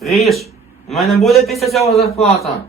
Ріж, у мене буде після цього зарплата.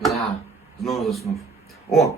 Бля, знову заснув. О!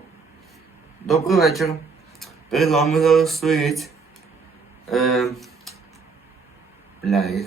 Добрий вечір. Перед вами зараз стоїть. Е, бля, як,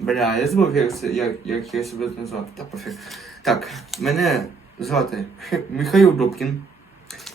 бля, я забув, як, як, як я себе назвав. Та пофіг. Так, мене звати Михайло Добкін.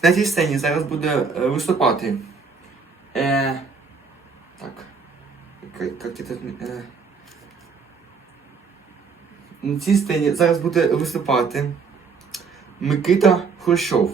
На цій сцені зараз буде е, виступати. Е, так. Как, это... Е, на цій сцені зараз буде виступати Микита Хрущов.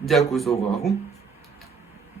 Дякую за увагу.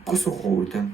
Прослуховуйте.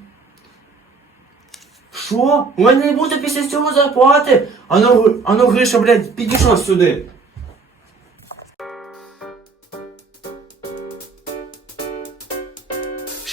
Що? У мене не буде після цього зарплати. Ано, ано Гриша, блядь, підійшов сюди.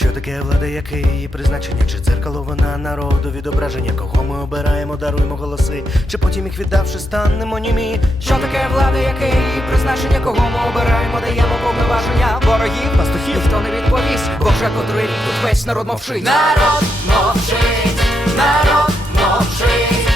Що таке влада, яке її призначення? Чи дзеркало вона народу відображення? Кого ми обираємо, даруємо голоси, чи потім їх віддавши станемо німі? Що таке влада, яке її призначення, кого ми обираємо, даємо повноваження ворогів, пастухів, ніхто не відповість, бо вже котрий рік тут весь народ мовчить. Народ мовчить, народ мовчить,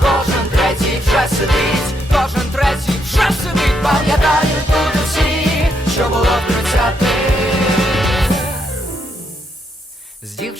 кожен третій вже сидить, кожен третій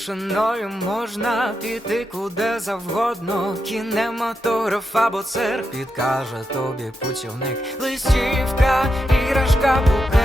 дівчиною можна піти куди завгодно. Кінематограф або цирк підкаже тобі путівник. Листівка, іграшка, букет,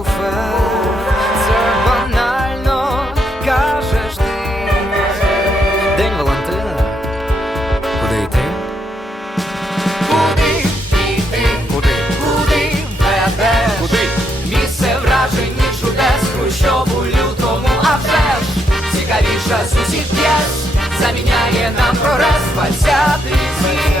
з усіх п'єс Заміняє нам прогрес двадцятий зміст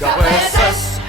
КПСС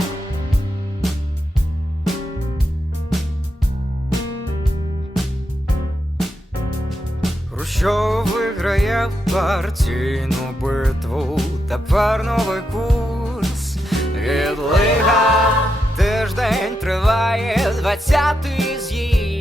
Хрущов виграє партійну битву, тепер новий курс відлига. Тиждень триває двадцятий з'їзд.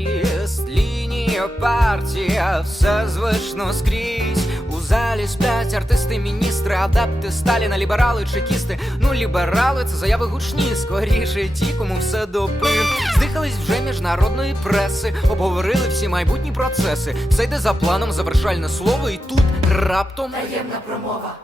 Партія, все звично скрізь. У залі сплять артисти, міністри, адепти, Сталіна, ліберали, чекісти. Ну, ліберали це заяви гучні, скоріше ті, кому все допив. Здихались вже міжнародної преси, обговорили всі майбутні процеси. Все йде за планом, завершальне слово, і тут раптом таємна промова.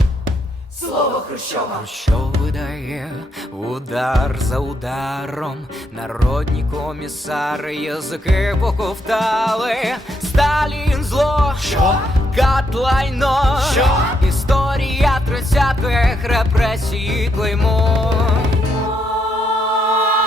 Слово Хрущова. Що видає удар за ударом. Народні комісари язики поковтали. Сталін зло. Що? Катлайно. Що? Історія тридцятих репресії клеймо.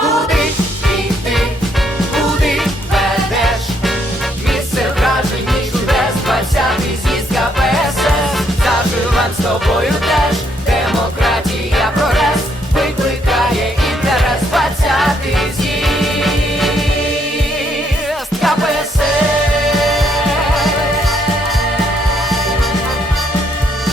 Куди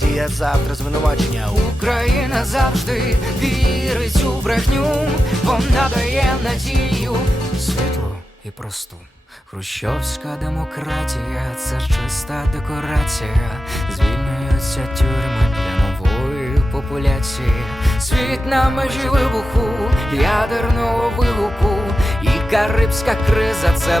надія, завтра звинувачення. Україна завжди вірить у брехню, вона дає надію, світлу і просту. Хрущовська демократія це чиста декорація. Звільнюються тюрми для нової популяції. Світ на межі вибуху, ядерного вигуку. І карибська криза це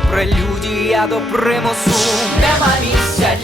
прелюдія до примусу. Нема місця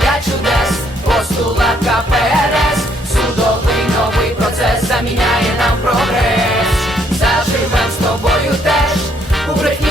O break